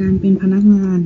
การเป็นพนักงาน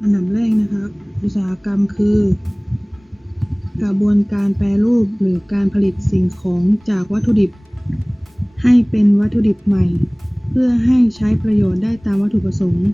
อันดับแรกนะครับ อุตสาหกรรมคือ กระบวนการแปรรูปหรือการผลิตสิ่งของจากวัตถุดิบ ให้เป็นวัตถุดิบใหม่ เพื่อให้ใช้ประโยชน์ได้ตามวัตถุประสงค์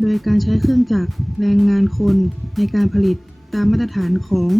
โดยการใช้เครื่องจักรแรงงานคนในการผลิตตามมาตรฐานของ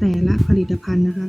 แต่ละผลิตภัณฑ์นะคะ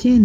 เช่น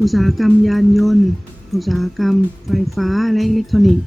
อุตสาหกรรมยานยนต์ อุตสาหกรรม ไฟฟ้าและอิเล็กทรอนิกส์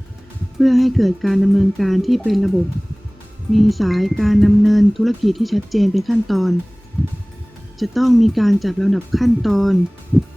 เพื่อให้เกิดการดำเนินการที่เป็นระบบ มีสายการดำเนินธุรกิจที่ชัดเจนเป็นขั้นตอน จะต้องมีการจัดลำดับขั้นตอน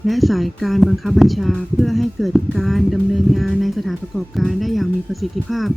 และสายการบังคับบัญชาเพื่อให้เกิดการดำเนินงานในสถานประกอบการได้อย่างมีประสิทธิภาพ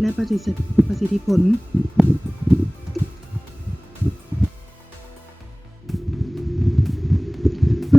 และประสิทธิประสิทธิผล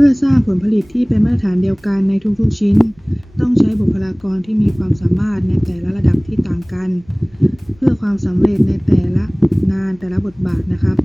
พื่อสร้างผลผลิตที่เป็นมาตรฐานเดียวกันในทุกๆชิ้น ต้องใช้บุคลากรที่มีความสามารถในแต่ละระดับที่ต่างกัน เพื่อความสำเร็จในแต่ละงานแต่ละบทบาทนะครับ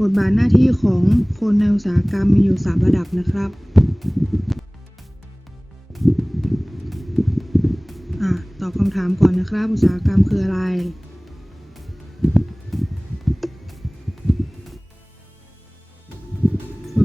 บทบาทหน้าที่ของคนในอุตสาหกรรมมีอยู่ 3 ระดับนะครับอะตอบคำถามก่อนนะครับ อุตสาหกรรมคืออะไร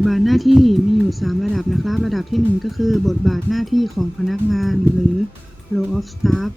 บทบาทหน้าที่มีอยู่ 3 ระดับนะครับ ระดับทีหนึ่1 ก็คือบทบาทหน้าที่ของพนักงานหรือ role of staff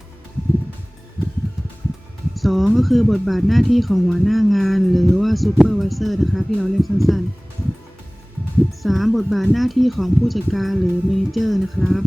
2 ก็คือบทบาทหน้าที่ของหัวหน้างาน หรือว่า supervisor นะคะที่เราเรียกสั้นๆ 3. บทบาทหน้าที่ของผู้จัดการหรือ manager นะครับ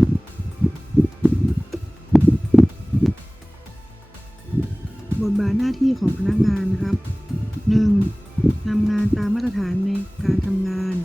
บทบาทหน้าที่ของพนักงานนะครับ 1. ทำงานตามมาตรฐานในการทำงาน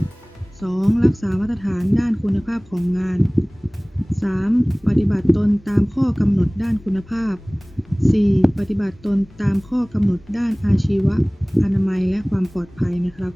2. รักษามาตรฐานด้านคุณภาพของงาน 3. ปฏิบัติตนตามข้อกำหนดด้านคุณภาพ 4. ปฏิบัติตนตามข้อกำหนดด้านอาชีวะ อนามัยและความปลอดภัยนะครับ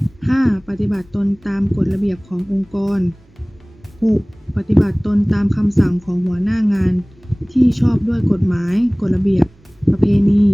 5. ปฏิบัติตนตามกฎระเบียบขององค์กร 6. ปฏิบัติตนตามคำสั่งของหัวหน้างาน ที่ชอบด้วยกฎหมาย กฎระเบียบ ประเพณี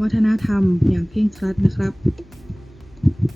วัฒนธรรม อย่างเคร่งครัดนะครับ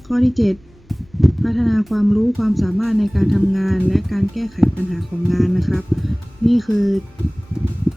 ข้อที่ 7 พัฒนาความรู้ความสามารถในการทำงาน และการแก้ไขปัญหาของงานนะครับ นี่คือ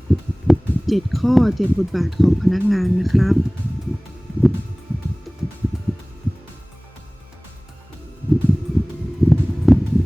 7 ข้อ 7 บทบาทของพนักงานนะครับ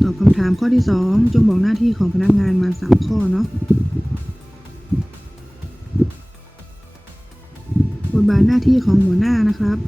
ตอบคำถามข้อที่ 2 จงบอกหน้าที่ของพนักงานมา 3 ข้อเนาะบทบาทหน้าที่ของหัวหน้านะครับ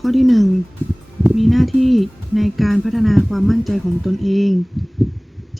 ข้อที่ 1 มีหน้าที่ในการพัฒนาความมั่นใจของตนเอง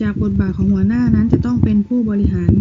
จากบทบาทของหัวหน้านั้นจะต้องเป็นผู้บริหาร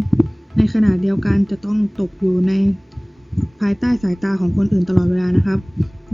ในขณะเดียวกันจะต้องตกอยู่ในภายใต้สายตาของคนอื่นตลอดเวลานะครับ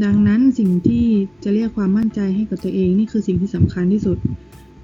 ดังนั้นสิ่งที่จะเรียกความมั่นใจให้กับตัวเองนี่คือสิ่งที่สำคัญที่สุด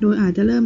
โดยอาจจะเริ่ม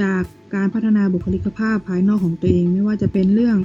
จากการพัฒนาบุคลิกภาพภายนอกของตัวเอง ไม่ว่าจะเป็นเรื่อง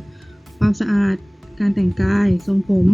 ความสะอาด การแต่งกาย ทรงผม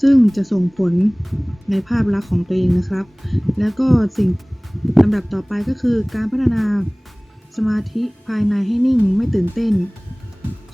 ซึ่งจะส่งผลในภาพลักษณ์ของตัวเองนะครับ แล้วก็สิ่งลำดับต่อไปก็คือการพัฒนาสมาธิภายในให้นิ่งไม่ตื่นเต้น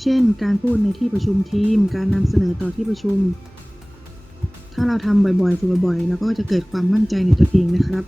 เช่น การพูดในที่ประชุมทีม การนำเสนอต่อที่ประชุม ถ้าเราทำบ่อยๆฝึกบ่อยๆเราก็จะเกิดความมั่นใจในตัวเองนะครับ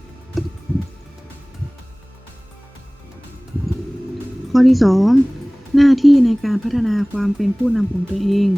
ข้อที่ 2 หน้าที่ในการพัฒนาความเป็นผู้นำของตัวเอง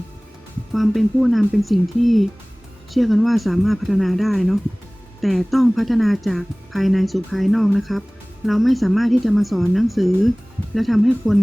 ความเป็นผู้นำเป็นสิ่งที่เชื่อกันว่าสามารถพัฒนาได้เนาะแต่ต้องพัฒนาจากภายในสู่ภายนอกนะครับ เราไม่สามารถที่จะมาสอนหนังสือ และทำให้คน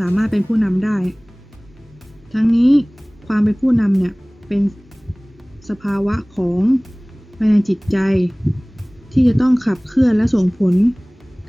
สามารถเป็นผู้นำได้ ทั้งนี้ความเป็นผู้นำเนี่ยเป็นสภาวะของภายในจิตใจ ที่จะต้องขับเคลื่อนและส่งผล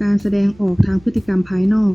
การแสดงออกทางพฤติกรรมภายนอก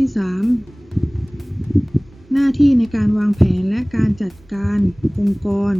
ที่ 3 หน้าที่ในการวางแผนและการจัดการองค์กร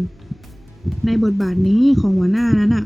ในบทบาทนี้ของหัวหน้านั้นอะ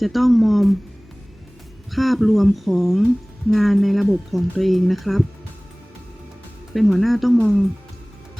จะต้องมองภาพรวมของงานในระบบของตัวเองนะครับ เป็นหัวหน้าต้องมอง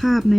ภาพใน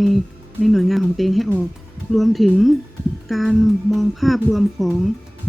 ในหน่วยงานของตัวเองให้ออก รวมถึงการมองภาพรวมของ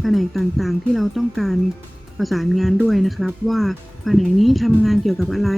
แผนกต่างๆ ที่เราต้องการประสานงานด้วยนะครับ ว่าแผนกนี้ทำงานเกี่ยวกับอะไร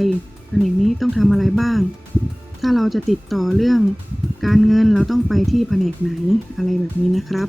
แผนกนี้ต้องทำอะไรบ้าง ถ้าเราจะติดต่อเรื่องการเงินเราต้องไปที่แผนกไหนอะไรแบบนี้นะครับ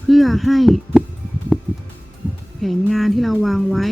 เพื่อให้แผนงานที่เราวางไว้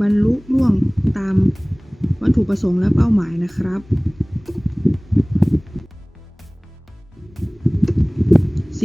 บรรลุล่วงตามวัตถุประสงค์และเป้าหมายนะครับ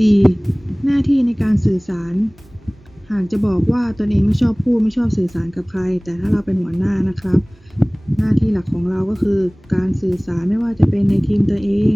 4. หน้าที่ในการสื่อสาร หากจะบอกว่าตนเองไม่ชอบพูดไม่ชอบสื่อสารกับใคร แต่ถ้าเราเป็นหัวหน้านะครับ หน้าที่หลักของเราก็คือ การสื่อสารไม่ว่าจะเป็นในทีมตัวเอง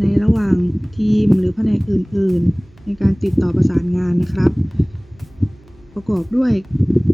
ในระหว่างทีมหรือแผนกอื่น ๆ ในการติดต่อประสานงานนะครับ ประกอบด้วย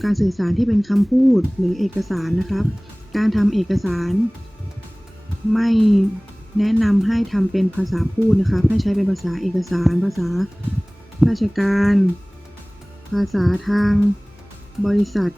การสื่อสารที่เป็นคำพูดหรือเอกสารนะครับ การทำเอกสารไม่แนะนำให้ทำเป็นภาษาพูดนะครับ ให้ใช้เป็นภาษาเอกสาร ภาษาราชการ ภาษาทางบริษัท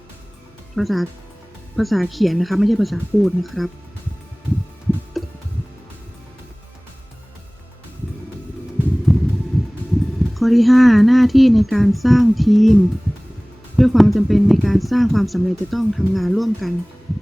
ภาษาภาษาเขียนนะครับไม่ใช่ภาษาพูดนะครับ ข้อที่ 5 หน้าที่ในการสร้างทีม ด้วยความจำเป็นในการสร้างความสำเร็จจะต้องทำงานร่วมกัน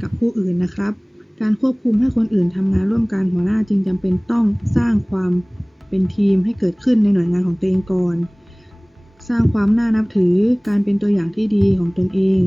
กับผู้อื่นนะครับ การควบคุมให้คนอื่นทำงานร่วมกันหัวหน้าจึงจำเป็นต้องสร้างความเป็นทีมให้เกิดขึ้นในหน่วยงานของตัวเองก่อน ร้างความน่านับถือ การเป็นตัวอย่างที่ดีของตนเอง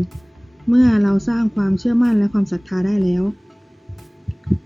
เมื่อเราสร้างความเชื่อมั่นและความศรัทธาได้แล้ว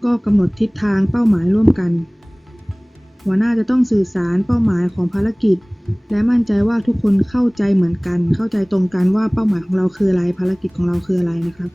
ก็กำหนดทิศทางเป้าหมายร่วมกัน หัวหน้าจะต้องสื่อสารเป้าหมายของภารกิจ และมั่นใจว่าทุกคนเข้าใจเหมือนกัน เข้าใจตรงกันว่าเป้าหมายของเราคืออะไร ภารกิจของเราคืออะไรนะครับ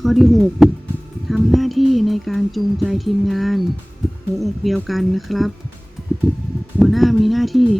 ข้อที่ 6 ทำหน้าที่ในการจูงใจทีมงาน หัวอกเดียวกันนะครับ หัวหน้ามีหน้าที่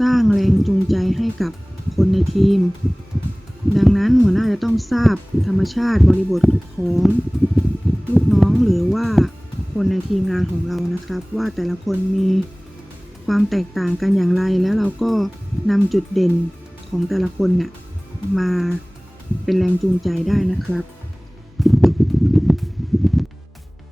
สร้างแรงจูงใจให้กับคนในทีม ดังนั้นหัวหน้าจะต้องทราบธรรมชาติบริบทของลูกน้องหรือว่าคนในทีมงานของเรานะครับ ว่าแต่ละคนมีความแตกต่างกันอย่างไร แล้วเราก็นำจุดเด่นของแต่ละคนเนี่ยมาเป็นแรงจูงใจได้นะครับ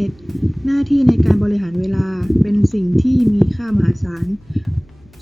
7 หน้าที่ในการบริหารเวลาเป็นสิ่งที่มีค่ามหาศาล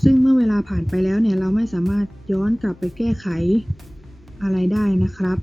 ซึ่งเมื่อเวลาผ่านไปแล้วเนี่ยเราไม่สามารถย้อนกลับไปแก้ไขอะไรได้นะครับ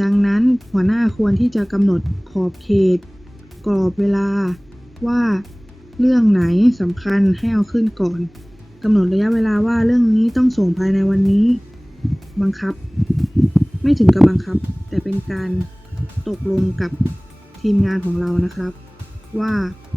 ดังนั้นหัวหน้าควรที่จะกำหนดขอบเขต กรอบเวลาว่าเรื่องไหนสำคัญให้เอาขึ้นก่อนกำหนดระยะเวลาว่าเรื่องนี้ต้องส่งภายในวันนี้ บังคับ ไม่ถึงกับบังคับ แต่เป็นการตกลงกับ ทีมงานของเรานะครับ ว่า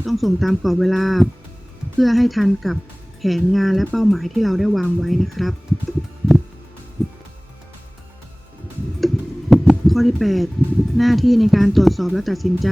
ต้องส่งตามกรอบเวลา เพื่อให้ทันกับแผนงานและเป้าหมายที่เราได้วางไว้นะครับ ข้อที่ 8 หน้าที่ในการตรวจสอบและตัดสินใจ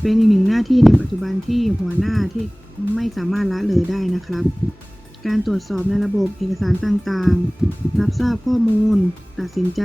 เป็นอีกหนึ่งหน้าที่ในปัจจุบันที่หัวหน้าที่ไม่สามารถละเลยได้นะครับ การตรวจสอบในระบบเอกสารต่างๆ รับทราบข้อมูล ตัดสินใจ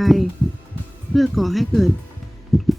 เพื่อก่อให้เกิด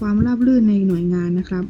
ความราบรื่นในหน่วยงานนะครับ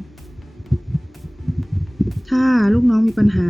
ถ้าลูกน้องมีปัญหา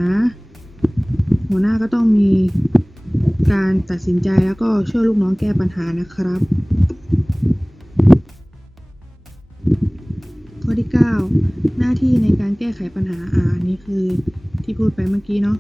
หัวหน้าก็ต้องมีการตัดสินใจแล้วก็ช่วยลูกน้องแก้ปัญหานะครับ ข้อที่ 9 หน้าที่ในการแก้ไขปัญหาอ่านี่คือที่พูดไปเมื่อกี้เนาะ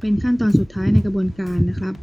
เป็นขั้นตอนสุดท้ายในกระบวนการนะครับ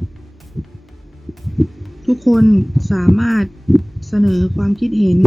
ทุกคนสามารถ เสนอความคิดเห็น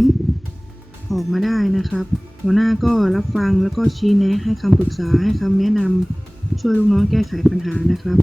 ออกมาได้นะครับ หัวหน้าก็รับฟังแล้วก็ชี้แนะให้คำปรึกษาให้คำแนะนำช่วยลูกน้องแก้ไขปัญหานะครับ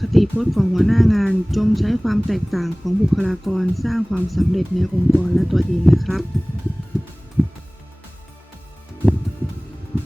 คติพจน์ของหัวหน้างานจงใช้ความแตกต่างของบุคลากรสร้างความสำเร็จในองค์กรและตัวเองนะครับ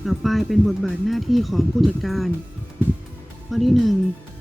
ต่อไปเป็นบทบาทหน้าที่ของผู้จัดการ ข้อที่ 1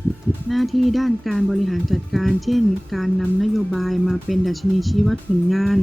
หน้าที่ด้านการบริหารจัดการ เช่น การนำนโยบายมาเป็นดัชนีชี้วัดผลงาน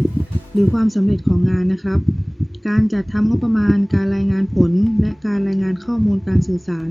หรือความสำเร็จของงานนะครับ การจัดทำงบประมาณ การรายงานผล และการรายงานข้อมูลการสื่อสาร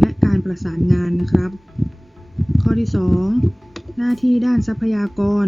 และการประสานงานนะครับ ข้อที่ 2 หน้าที่ด้านทรัพยากร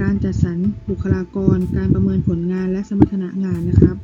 การจัดสรรบุคลากร การประเมินผลงานและสมรรถนะงานนะครับ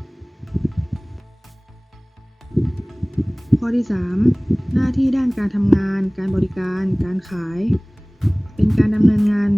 ข้อที่ 3 หน้าที่ด้านการทำงาน การบริการ การขาย เป็นการดำเนินงาน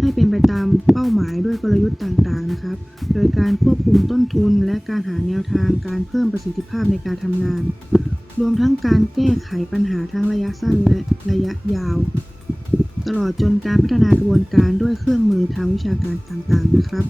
ให้เป็นไปตามเป้าหมายด้วยกลยุทธ์ต่างๆนะครับ โดยการควบคุมต้นทุนและการหาแนวทางการเพิ่มประสิทธิภาพในการทำงาน รวมทั้งการแก้ไขปัญหาทั้งระยะสั้นและระยะยาว ตลอดจนการพัฒนากระบวนการด้วยเครื่องมือทางวิชาการต่างๆนะครับ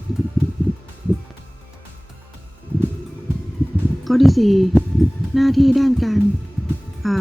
ข้อที่ 4 หน้าที่ด้านการ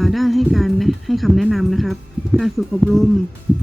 าด้านให้การให้คำแนะนำนะครับ การฝึกอบรม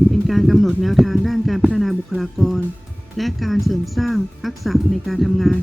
เป็นการกำหนดแนวทางด้านการพัฒนาบุคลากร และการเสริมสร้างทักษะในการทำงาน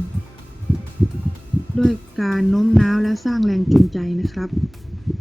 ด้วยการโน้มน้าวและสร้างแรงจูงใจนะครับ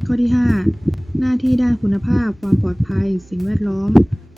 ข้อที่ 5 หน้าที่ด้านคุณภาพ ความปลอดภัย สิ่งแวดล้อม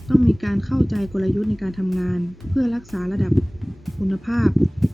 ต้องมีการเข้าใจกลยุทธ์ในการทำงาน เพื่อรักษาระดับคุณภาพ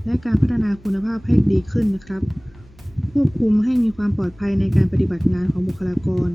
และการพัฒนาคุณภาพให้ดีขึ้นนะครับ ควบคุมให้มีความปลอดภัยในการปฏิบัติงานของบุคลากร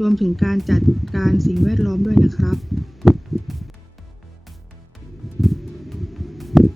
รวมถึงการจัดการสิ่งแวดล้อมด้วยนะครับ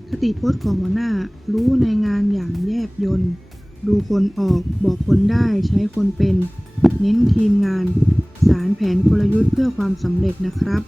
คติพจน์ของหัวหน้า รู้ในงานอย่างแยบยลดูคนออก บอกคนได้ ใช้คนเป็น เน้นทีมงาน สารแผนกลยุทธ์เพื่อความสำเร็จนะครับ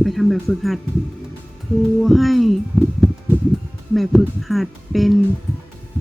ไปทำแบบฝึกหัดครูให้ แบบฝึกหัดเป็น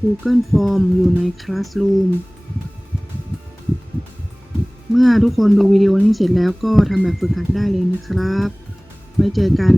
Google Form อยู่ใน Classroom เมื่อทุกคนดูวิดีโอนี้เสร็จแล้วก็ทำแบบฝึกหัดได้เลยนะครับ ไว้เจอกัน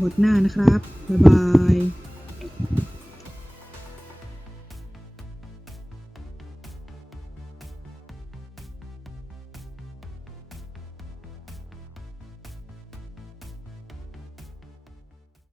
บทหน้านะครับ บ๊ายบาย